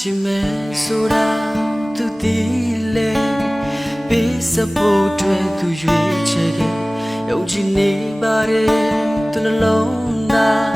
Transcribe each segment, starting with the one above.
ချင်မဲဆိုတာသူသိလေပေးစဖို့အတွက်သူရွေးချယ်ခဲ့ယုံကြည်နေပါတယ်သူနှလုံးသား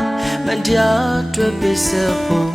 မတရားအတွက်ပေးစဖို့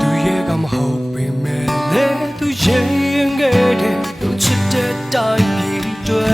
သူရဲ့ကမဟုတ်ပေမဲ့လေသူရင်ရင်ခဲ့တဲ့သူချစ်တဲ့တိုင်းပြည်တွေ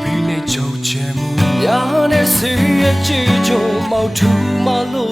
ပြီးနေချုပ်ချယ်မှုများနဲ့စေရဲ့ချစ်ကြုံမောက်ထူမလို့စေဖို့အ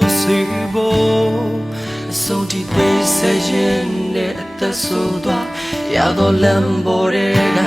ဆုံးထိပေးစရင်နဲ့အသက်ဆုံးသွားရတော့လမ်းပေါ်တွေက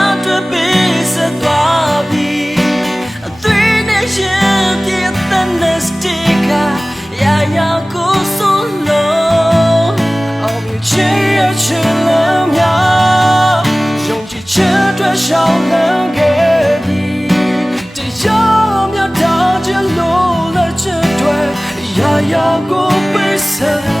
也覺不捨。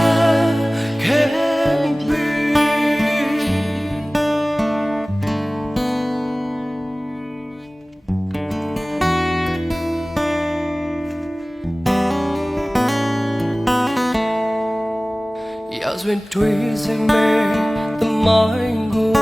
Dạo duyên truy dây mê Tâm mãi ngô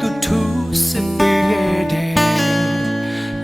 Tu thu sẽ bị đề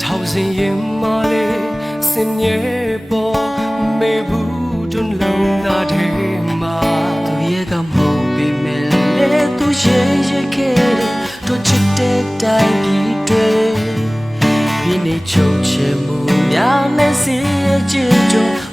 Thao dây yếm mà lê Xin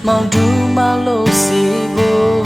မောင်တူမလို့စီဖို့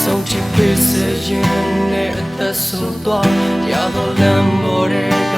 ဆုံးချစ်ပေးစေရင်နဲ့အသက်ဆုံးသွားရတော့လမ်းပေါ်တွေက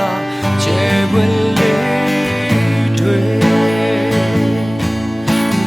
ကျေပွင့်လေးတွေ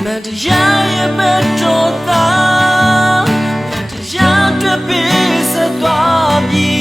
မန်တရားရဲ့ဘက်တော်သားမန်တရားတွေပေးစသွားပြီ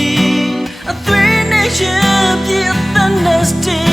အသွေးနဲ့ရှင်ပြည့်တဲ့ sticker ရာ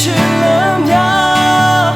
စ်ရဲ့ချစ်လမ်းများ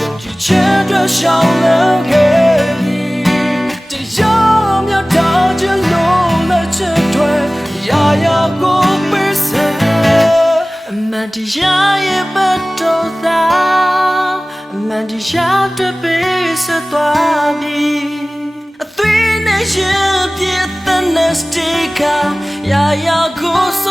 ယုံကြည်ချက်အတွက်ရှောင်လန်းခဲ့ပြီးတရားမြတ်တာချစ်လို့လက်ချက်တွေရာရာကိုပေးစေအမှန်တရားရဲ့ဘတ်တော်သာအမှန်